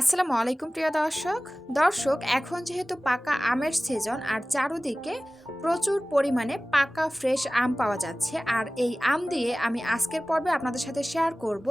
আসসালামু আলাইকুম, প্রিয় দর্শক। দর্শক, এখন যেহেতু পাকা আমের সিজন, আর চারদিকে প্রচুর পরিমাণে পাকা ফ্রেশ আম পাওয়া যাচ্ছে, আর এই আম দিয়ে আমি আজকের পর্বে আপনাদের সাথে শেয়ার করব।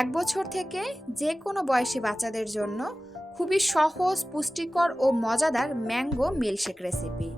এক বছর থেকে যে কোনো বয়সী বাচ্চাদের জন্য খুবই সহজ, পুষ্টিকর ও মজাদার ম্যাঙ্গো মিল্কশেক রেসিপি।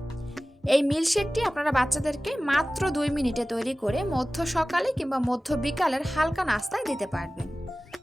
এই মিল্কশেকটি আপনারা বাচ্চাদেরকে মাত্র দুই মিনিটে তৈরি করে মধ্য সকালে কিংবা মধ্য বিকালের হালকা নাস্তায় দিতে পারবেন।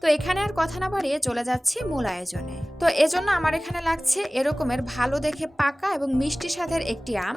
তো এখানে আর কথা না বাড়িয়ে চলে যাচ্ছি মূল আয়োজনে। তো এজন্য আমার এখানে লাগছে এরকমের ভালো দেখে পাকা এবং মিষ্টি স্বাদের একটি আম।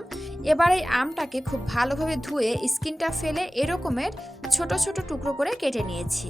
এবার এই আমটাকে খুব ভালোভাবে ধুয়ে স্কিনটা ফেলে এরকমের ছোট ছোট টুকরো করে কেটে নিয়েছি।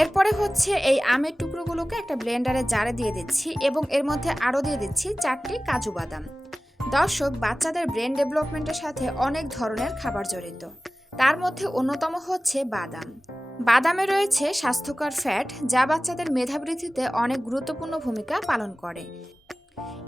এরপরে হচ্ছে এই আমের টুকরোগুলোকে একটা ব্লেন্ডারে জারে দিয়ে দিচ্ছি এবং এর মধ্যে আরও দিয়ে দিচ্ছি চারটি কাজু বাদাম। দর্শক, বাচ্চাদের ব্রেন ডেভেলপমেন্টের সাথে অনেক ধরনের খাবার জড়িত। তার মধ্যে অন্যতম হচ্ছে বাদাম। বাদামে রয়েছে স্বাস্থ্যকর ফ্যাট, যা বাচ্চাদের মেধাবৃদ্ধিতে অনেক গুরুত্বপূর্ণ ভূমিকা পালন করে।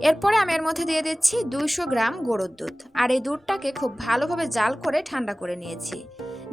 এরপরে আমি এর মধ্যে দিয়ে দিচ্ছি দুইশো গ্রাম গরুর দুধ। আর এই দুধটাকে খুব ভালোভাবে জাল করে ঠান্ডা করে নিয়েছি।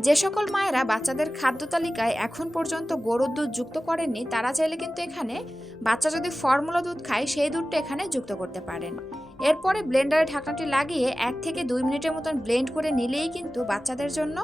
যে সকল মায়েরা বাচ্চাদের খাদ্য তালিকায় এখন পর্যন্ত গরুর দুধ যুক্ত করেননি, তারা চাইলে কিন্তু এখানে বাচ্চা যদি ফর্মুলা দুধ খায়, সেই দুধটা এখানে যুক্ত করতে পারেন। এরপরে ব্লেন্ডারে ঢাকনাটি লাগিয়ে এক থেকে দুই মিনিটের মতন ব্লেন্ড করে নিলেই কিন্তু বাচ্চাদের জন্য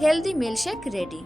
হেলদি মিল্কশেক রেডি।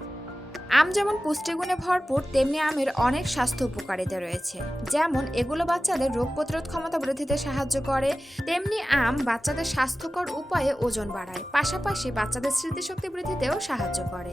আম যেমন পুষ্টিগুণে ভরপুর, তেমনি আমের অনেক স্বাস্থ্য উপকারিতা রয়েছে। যেমন, এগুলো বাচ্চাদের রোগ প্রতিরোধ ক্ষমতা বৃদ্ধিতে সাহায্য করে, তেমনি আম বাচ্চাদের স্বাস্থ্যকর উপায়ে ওজন বাড়ায়, পাশাপাশি বাচ্চাদের স্মৃতিশক্তি বৃদ্ধিতেও সাহায্য করে।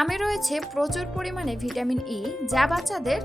আমে রয়েছে প্রচুর পরিমাণে ভিটামিন ই যা বাচ্চাদের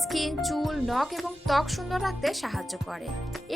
স্কিন, চুল, নখ এবং ত্বক সুন্দর রাখতে সাহায্য করে।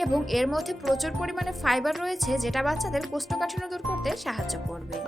এবং এর মধ্যে প্রচুর পরিমাণে ফাইবার রয়েছে, যেটা বাচ্চাদের কোষ্ঠকাঠিন্য দূর করতে সাহায্য করবে।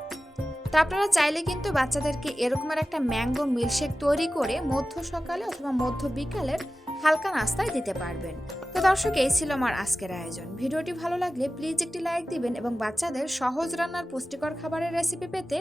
তো আপনারা চাইলে কিন্তু বাচ্চাদেরকে এরকমের একটা ম্যাঙ্গো মিল্কশেক তৈরি করে মধ্য সকালে অথবা মধ্য বিকালের হালকা নাস্তায় দিতে পারবেন। তো দর্শক, এই ছিল আমার আজকের আয়োজন। ভিডিওটি ভালো লাগলে প্লিজ একটি লাইক দিবেন এবং বাচ্চাদের সহজ রান্নার পুষ্টিকর খাবারের রেসিপি পেতে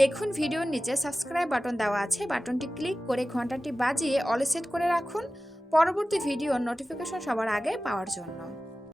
দেখুন ভিডিওর নিচে সাবস্ক্রাইব বাটন দেওয়া আছে। বাটনটি ক্লিক করে ঘন্টাটি বাজিয়ে অলে সেট করে রাখুন। পরবর্তী ভিডিওর নোটিফিকেশন সবার আগে পাওয়ার জন্য।